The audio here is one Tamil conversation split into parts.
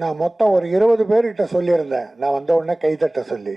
நான் மொத்தம் ஒரு இருபது பேர்கிட்ட சொல்லியிருந்தேன். நான் வந்த உடனே கைத்தட்ட சொல்லி.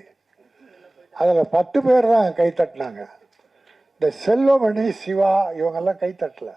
அதில் பத்து பேர் தான் கைத்தட்டினாங்க இந்த செல்வமணி சிவா இவங்கெல்லாம் கைத்தட்டலை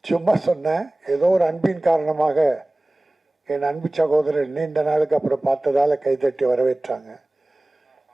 சும்மா சொன்னேன். ஏதோ ஒரு அன்பின் காரணமாக என் அன்பு சகோதரர் நீண்ட நாளுக்கு அப்புறம் பார்த்ததால் கைதட்டி வரவேற்றாங்க.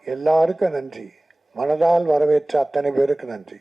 எல்லாருக்கும் நன்றி. மனதால் வரவேற்ற அத்தனை பேருக்கு நன்றி.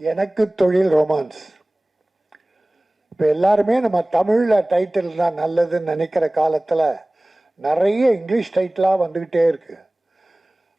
எனக்கு தொழில் ரொமான்ஸ். இப்போ எல்லாருமே நம்ம தமிழில் டைட்டில் தான் நல்லதுன்னு நினைக்கிற காலத்தில் நிறைய இங்கிலீஷ் டைட்டிலாக வந்துக்கிட்டே இருக்கு.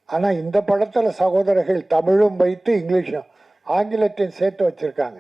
ஆனால் இந்த படத்தில் சகோதரர்கள் தமிழும் வைத்து இங்கிலீஷும் ஆங்கிலத்தையும் சேர்த்து வச்சிருக்காங்க.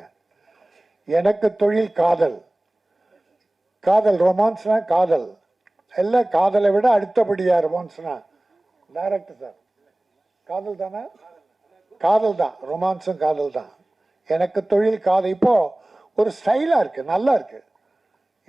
எனக்கு தொழில் காதல். காதல் ரொமான்ஸ்னா காதல். எல்லாம் காதலை விட அடுத்தபடியா ரொமான்ஸ்னா டைரக்டர் சார் காதல் தானே? காதல் தான். ரொமான்ஸும் காதல் தான். எனக்கு தொழில் காதல். இப்போது ஒரு ஸ்டைலாக இருக்குது நல்லா இருக்குது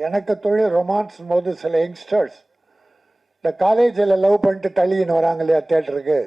எனக்கு தொழில் ரொமான்ஸ் போது சில யங்ஸ்டர்ஸ் இந்த காலேஜில் லவ் பண்ணிட்டு தள்ளின்னு வராங்க இல்லையா தேட்டருக்கு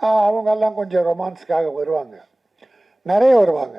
அவங்கெல்லாம் கொஞ்சம் ரொமான்ஸ்க்காக வருவாங்க. நிறைய வருவாங்க.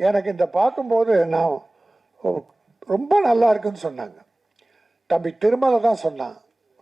எனக்கு இந்த பார்க்கும்போது நான் ரொம்ப நல்லா இருக்குன்னு சொன்னாங்க. தம்பி திருமலை தான் சொன்னான்.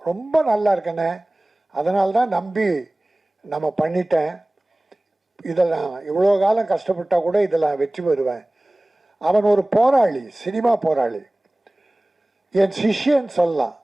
ரொம்ப நல்லா இருக்கனே. அதனால தான் நம்பி நம்ம பண்ணிட்டேன். இதில் நான் இவ்வளோ காலம் கஷ்டப்பட்டால் கூட இதில் வெற்றி பெறுவேன். அவன் ஒரு போராளி சினிமா போராளி. என் சிஷ்யன் சொல்லலாம்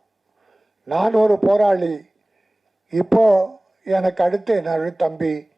நான் ஒரு போராளி. இப்போ எனக்கு அடுத்து என்னோட தம்பி?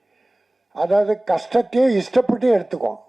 அதாவது கஷ்டத்தையே இஷ்டப்பட்டு எடுத்துக்குவான்.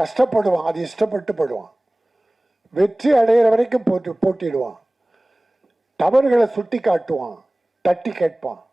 கஷ்டப்படுவான் அது இஷ்டப்பட்டு படுவான் வெற்றி அடையிற வரைக்கும் போட்டு போட்டிடுவான். தவறுகளை சுட்டி காட்டுவான் தட்டி கேட்பான்.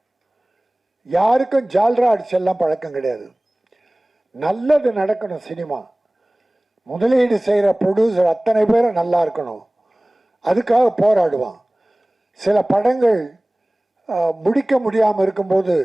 யாருக்கும் ஜால்ரா அடிச்செல்லாம் பழக்கம் கிடையாது. நல்லது நடக்கணும் சினிமா. முதலீடு செய்கிற ப்ரொடியூசர் அத்தனை பேரும் நல்லா இருக்கணும். அதுக்காக போராடுவான். சில படங்கள் முடிக்க முடியாமல் இருக்கும்போது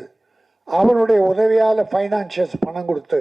அவனுடைய உதவியால் ஃபைனான்ஷியஸ் பணம் கொடுத்து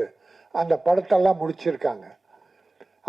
அந்த படத்தெல்லாம் முடிச்சிருக்காங்க.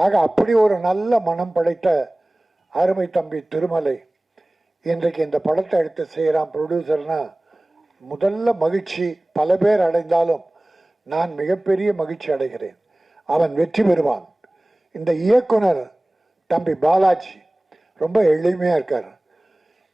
ஆக அப்படி ஒரு நல்ல மனம் படைத்த அருமை தம்பி திருமலை இன்றைக்கு இந்த படத்தை எடுத்து செய்கிறான் ப்ரொடியூசர்னா முதல்ல மகிழ்ச்சி பல பேர் அடைந்தாலும் நான் மிகப்பெரிய மகிழ்ச்சி அடைகிறேன். அவன் வெற்றி பெறுவான். இந்த இயக்குனர் தம்பி பாலாஜி ரொம்ப எளிமையாக இருக்கார்.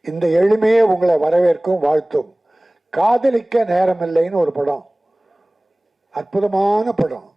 இந்த எளிமையே உங்களை வரவேற்கும் வாழ்த்தும். காதலிக்க நேரமில்லைன்னு ஒரு படம். அற்புதமான படம்.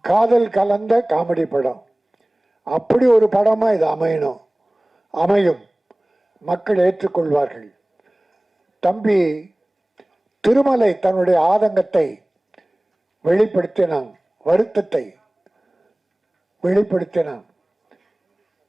காதல் கலந்த காமெடி படம். அப்படி ஒரு படமாக இது அமையணும். அமையும். மக்கள் ஏற்றுக்கொள்வார்கள். தம்பி திருமலை தன்னுடைய ஆதங்கத்தை வெளிப்படுத்தினான் வருத்தத்தை வெளிப்படுத்தினான்.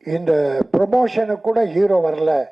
இந்த ப்ரொமோஷனுக்கு கூட ஹீரோ வரல.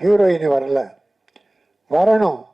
ஹீரோயின் வரல. வரணும்.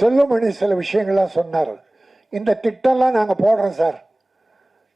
செல்லுமணி சில விஷயங்கள்லாம் சொன்னார். இந்த திட்டம்லாம் நாங்கள் போடுறோம் சார்.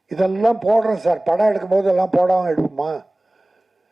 இதெல்லாம் போடுறோம் சார். படம் எடுக்கும்போது எல்லாம் போடாமல் எடுப்போமா?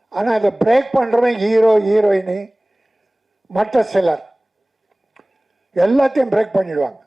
ஆனால் அதை பிரேக் பண்ணுறவன் ஹீரோ ஹீரோயினி மற்ற சிலர். எல்லாத்தையும் பிரேக் பண்ணிடுவாங்க.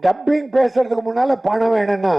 டப்பிங் பேசுறதுக்கு முன்னால் பணம் வேணும்னா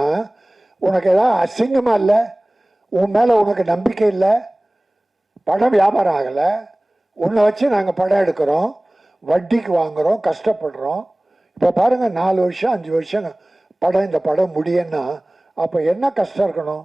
உனக்கு எதாவது அசிங்கமாக இல்லை? உன் மேலே உனக்கு நம்பிக்கை இல்லை? படம் வியாபாரம் ஆகலை. உன்னை வச்சு நாங்கள் படம் எடுக்கிறோம். வட்டிக்கு வாங்குறோம். கஷ்டப்படுறோம். இப்போ பாருங்கள் நாலு வருஷம் அஞ்சு வருஷம் படம் இந்த படம் முடியும்னா அப்போ என்ன கஷ்டம் இருக்கணும்?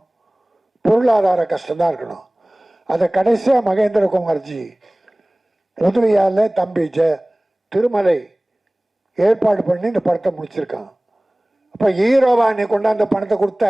பொருளாதார கஷ்டம் தான் இருக்கணும். அதை கடைசியாக மகேந்திர குமார்ஜி உதவியால் தம்பி ஜ திருமலை ஏற்பாடு பண்ணி இந்த படத்தை முடிச்சிருக்கான். இப்போ ஹீரோவா நீ கொண்டாந்த பணத்தை கொடுத்த?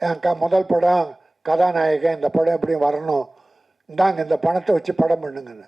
என் க முதல் படம் கதாநாயகன் இந்த படம் எப்படி வரணும்? இந்தாங்க இந்த பணத்தை வச்சு படம் பண்ணுங்கன்னு.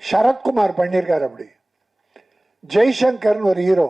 சரத்குமார் பண்ணியிருக்கார் அப்படி. ஜெய்சங்கர்னு ஒரு ஹீரோ.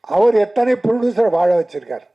அவர் எத்தனை ப்ரொடியூசர் வாழ வச்சிருக்கார்.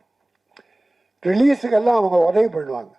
ரிலீஸுக்கெல்லாம் அவங்க உதவி பண்ணுவாங்க.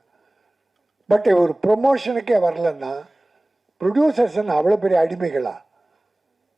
பட் ஒரு ப்ரொமோஷனுக்கே வரலன்னா ப்ரொடியூசர்ஸ் அவ்வளோ பெரிய அடிமைகளா?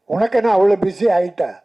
உனக்கு என்ன அவ்வளோ பிஸி ஆகிட்டேன்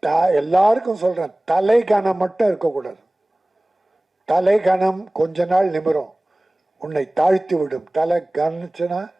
த எல்லாருக்கும் சொல்கிறேன் தலை கணம் மட்டும் இருக்கக்கூடாது. தலை கணம் கொஞ்ச நாள் நிமிரும் உன்னை தாழ்த்தி விடும். தலை கணிச்சுன்னா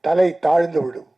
தலை தாழ்ந்து விடும்.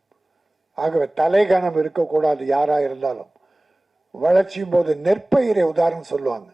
ஆகவே தலை கணம் இருக்கக்கூடாது யாராக இருந்தாலும். வளர்ச்சியும் போது நெற்பயிரை உதாரணம் சொல்லுவாங்க.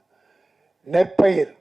நெற்பயிர்.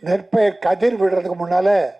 நெற்பயிர் கதிர் விடுறதுக்கு முன்னால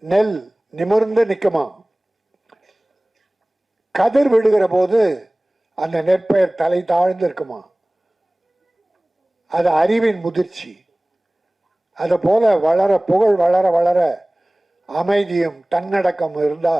நெல் நிமிர்ந்து நிற்குமா கதிர் விடுகிற போது அந்த நெற்பெயர் தலை தாழ்ந்து இருக்குமா அது அறிவின் முதிர்ச்சி. அதை போல வளர புகழ் வளர வளர அமைதியும் தன்னடக்கம் இருந்தா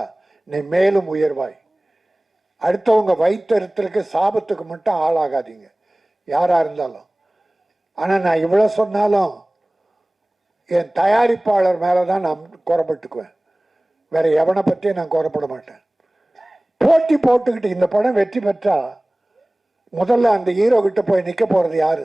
நீ மேலும் உயர்வாய். அடுத்தவங்க வைத்தறித்தலுக்கு சாபத்துக்கு மட்டும் ஆளாகாதீங்க. யாரா இருந்தாலும். ஆனா நான் இவ்வளவு சொன்னாலும் என் தயாரிப்பாளர் மேலே தான் நான் குறப்பட்டுக்குவேன் வேற எவனை பற்றியும் நான் குறப்பட மாட்டேன். போட்டி போட்டுக்கிட்டு இந்த படம் வெற்றி பெற்றா முதல்ல அந்த ஹீரோ கிட்ட போய் நிற்க போறது யாரு?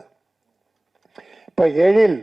இப்ப எழில்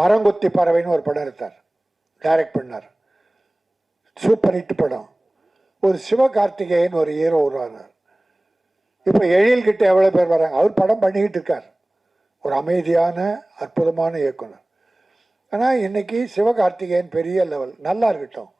மரங்கொத்தி பறவைன்னு ஒரு படம் எடுத்தார். டைரக்ட் பண்ணார். சூப்பர் ஹிட் படம். ஒரு சிவகார்த்திகேயன் ஒரு ஹீரோ உருவானார். இப்போ எழில் கிட்ட எவ்வளோ பேர் வராங்க? அவர் படம் பண்ணிக்கிட்டு இருக்கார். ஒரு அமைதியான அற்புதமான இயக்குனர். ஆனால் இன்னைக்கு சிவகார்த்திகேயன் பெரிய லெவல் நல்லா இருக்கட்டும்.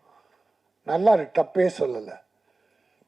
நல்லா இருக்கு தப்பே சொல்லலை.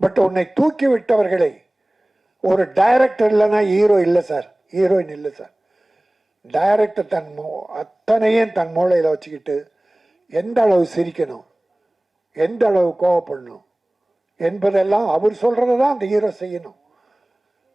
பட் உன்னை தூக்கி விட்டவர்களை ஒரு டைரக்டர் இல்லைன்னா ஹீரோ இல்லை சார். ஹீரோயின் இல்லை சார். டைரக்டர் தன் மூ- அத்தனையும் தன் மூளையில் வச்சுக்கிட்டு எந்த அளவு சிரிக்கணும் எந்த அளவு கோவப்படணும் என்பதெல்லாம் அவர் சொல்கிறத தான் அந்த ஹீரோ செய்யணும்.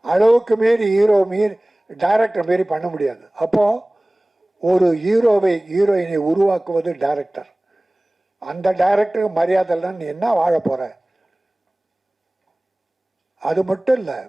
அளவுக்கு மீறி ஹீரோ மீறி டைரக்டர் மீறி பண்ண முடியாது. அப்போது ஒரு ஹீரோவை ஹீரோயினை உருவாக்குவது டைரக்டர் அந்த டைரக்டருக்கு மரியாதை இல்லைன்னு என்ன வாழ போகிறேன் அது மட்டும் இல்லை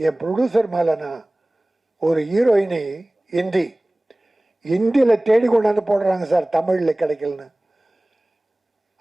என் ப்ரொடியூசர் மேல நான் ஒரு ஹீரோயினி ஹிந்தி ஹிந்தியில் தேடி கொண்டாந்து போடுறாங்க சார் தமிழில் கிடைக்கலன்னு.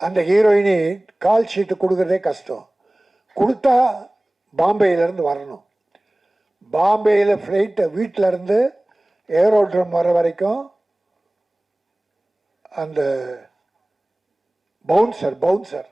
அந்த ஹீரோயினி கால் ஷீட்டு கொடுக்குறதே கஷ்டம். கொடுத்தா பாம்பேயிலேருந்து வரணும். பாம்பேயில் ஃப்ளைட்டை வீட்டில் இருந்து ஏரோட்ரம் வர வரைக்கும் அந்த பவுன்சர் பவுன்சர்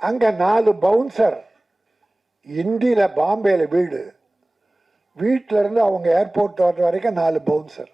அங்கே நாலு பவுன்சர் இந்தியில் பாம்பேயில் வீடு. வீட்டிலேருந்து அவங்க ஏர்போர்ட் வர்ற வரைக்கும் நாலு பவுன்சர்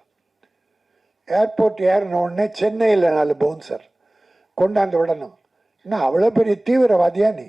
ஏர்போர்ட் ஏறின உடனே சென்னையில் நாலு பவுன்சர் கொண்டாந்து விடணும் என்ன அவ்வளோ பெரிய தீவிரவாதியா நீ?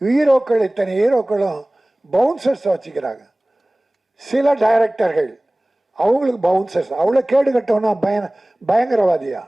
ஹீரோக்கள் இத்தனை ஹீரோக்களும் பவுன்சர்ஸ் வச்சுக்கிறாங்க. சில டைரக்டர்கள் அவங்களுக்கு பவுன்சர்ஸ் அவ்வளோ கேடு கட்டவனா பய பயங்கரவாதியா?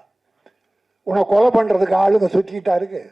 உன்னை கொலை பண்ணுறதுக்கு ஆளுங்க சுற்றிக்கிட்டா இருக்குது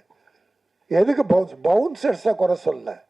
எதுக்கு பவுன்ஸ் பவுன்சர்ஸை குறை சொல்ல.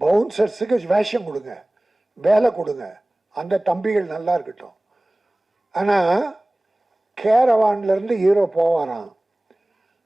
பவுன்சர்ஸுக்கு வேஷம் கொடுங்க. வேலை கொடுங்க. அந்த தம்பிகள் நல்லா இருக்கட்டும். ஆனால் கேரவான்லேருந்து ஹீரோ போவாராம்.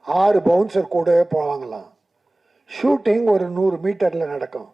ஆறு பவுன்சர் கூடவே போவாங்களாம். ஷூட்டிங் ஒரு நூறு மீட்டரில் நடக்கும்.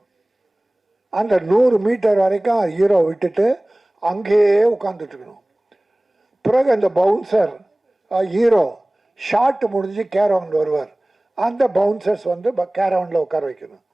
அந்த நூறு மீட்டர் வரைக்கும் ஹீரோ விட்டுட்டு அங்கேயே உட்காந்துட்டு இருக்கணும். பிறகு அந்த பவுன்சர் ஹீரோ ஷார்ட் முடிஞ்சு கேரவான் வருவார். அந்த பவுன்சர்ஸ் வந்து கேரவனில் உட்கார வைக்கணும்.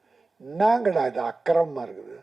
என்னங்கடா இது அக்கிரமமாக இருக்குது.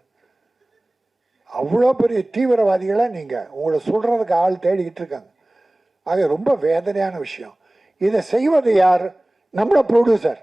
அவ்வளோ பெரிய தீவிரவாதிகளாக நீங்கள் உங்களை சொல்கிறதுக்கு ஆள் தேடிக்கிட்டு இருக்காங்க. ஆக ரொம்ப வேதனையான விஷயம். இதை செய்வது யார்? நம்மள ப்ரொடியூசர்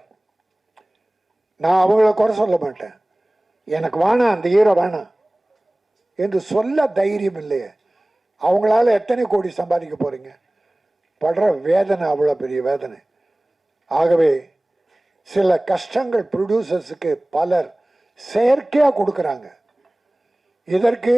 நான் அவங்கள குறை சொல்ல மாட்டேன். எனக்கு வேணாம் அந்த ஹீரோ வேணாம். என்று சொல்ல தைரியம் இல்லையே. அவங்களால எத்தனை கோடி சம்பாதிக்க போகிறீங்க படுற வேதனை அவ்வளோ பெரிய வேதனை. ஆகவே சில கஷ்டங்கள் ப்ரொடியூசர்ஸுக்கு பலர் செயற்கையாக கொடுக்குறாங்க. இதற்கு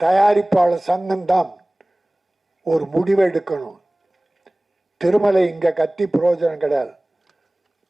தயாரிப்பாளர் சங்கம்தான் ஒரு முடிவு எடுக்கணும். திருமலை இங்கே கத்தி புரோஜனம் கிடையாது.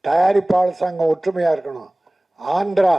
தயாரிப்பாளர் சங்கம் ஒற்றுமையாக இருக்கணும். ஆந்திரா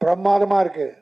பிரமாதமாக இருக்குது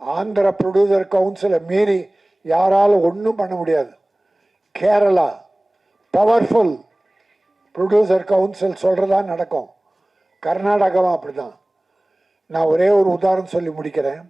ஆந்திரா ப்ரொடியூசர் கவுன்சிலை மீறி யாராலும் ஒன்றும் பண்ண முடியாது. கேரளா பவர்ஃபுல் ப்ரொடியூசர் கவுன்சில் சொல்கிறதா நடக்கும். கர்நாடகாவும் அப்படிதான். நான் ஒரே ஒரு உதாரணம் சொல்லி முடிக்கிறேன்.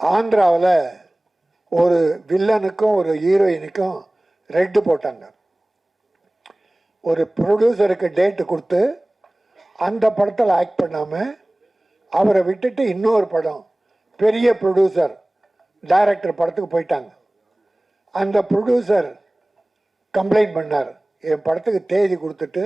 ஆந்திராவில் ஒரு வில்லனுக்கும் ஒரு ஹீரோயினுக்கும் ரெட்டு போட்டாங்க. ஒரு ப்ரொடியூசருக்கு டேட்டு கொடுத்து அந்த படத்தில் ஆக்ட் பண்ணாமல் அவரை விட்டுட்டு இன்னொரு படம் பெரிய ப்ரொடியூசர் டைரக்டர் படத்துக்கு போயிட்டாங்க. அந்த ப்ரொடியூசர் கம்ப்ளைண்ட் பண்ணார். என் படத்துக்கு தேதி கொடுத்துட்டு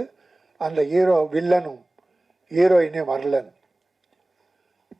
அந்த ஹீரோ வில்லனும் ஹீரோயினே வரலன்னு.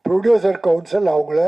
ப்ரொடியூசர் கவுன்சில் அவங்கள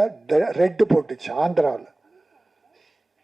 ரெட்டு போட்டுச்சு ஆந்திராவில்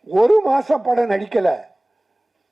ஒரு மாதம் படம் நடிக்கலை.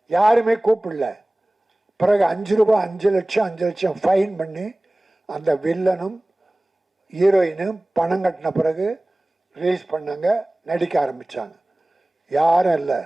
யாருமே கூப்பிடல. பிறகு அஞ்சு ரூபாய் அஞ்சு லட்சம் அஞ்சு லட்சம் ஃபைன் பண்ணி அந்த வில்லனும் ஹீரோயினும் பணம் கட்டின பிறகு ரிலீஸ் பண்ணாங்க நடிக்க ஆரம்பிச்சாங்க. யாரும் இல்லை.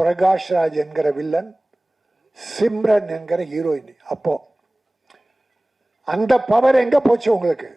பிரகாஷ் ராஜ் என்கிற வில்லன் சிம்ரன் என்கிற ஹீரோயின் அப்போ அந்த பவர் எங்க போச்சு உங்களுக்கு?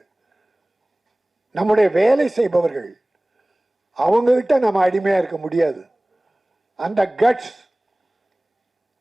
நம்முடைய வேலை செய்பவர்கள் அவங்க கிட்ட நம்ம அடிமையா இருக்க முடியாது. அந்த கட்ஸ்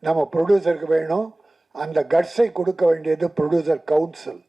நம்ம ப்ரொடியூசருக்கு வேணும். அந்த கட்ஸை கொடுக்க வேண்டியது ப்ரொடியூசர் கவுன்சில்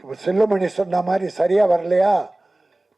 இப்போ செல்லுமணி சொன்ன மாதிரி சரியாக வரலையா?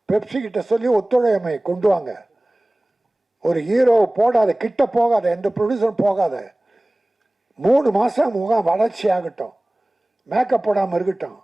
பெப்சி கிட்ட சொல்லி ஒத்துழைமை கொண்டு வாங்க. ஒரு ஹீரோ போடாத கிட்ட போகாத எந்த ப்ரொடியூசரும் போகாத. மூணு மாதம் முகம் வளர்ச்சி ஆகட்டும் மேக்கப் போடாமல் இருக்கட்டும்.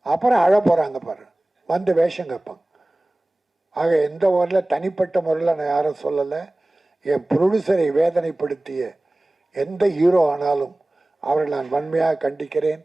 அப்புறம் அழ போகிறாங்க பாரு. வந்து வேஷம் கேட்பாங்க. ஆக எந்த ஊரில் தனிப்பட்ட முறையில் நான் யாரும் சொல்லலை. என் ப்ரொடியூசரை வேதனைப்படுத்திய எந்த ஹீரோ ஆனாலும் அவரை நான் வன்மையாக கண்டிக்கிறேன்.